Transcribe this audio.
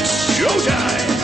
it's showtime!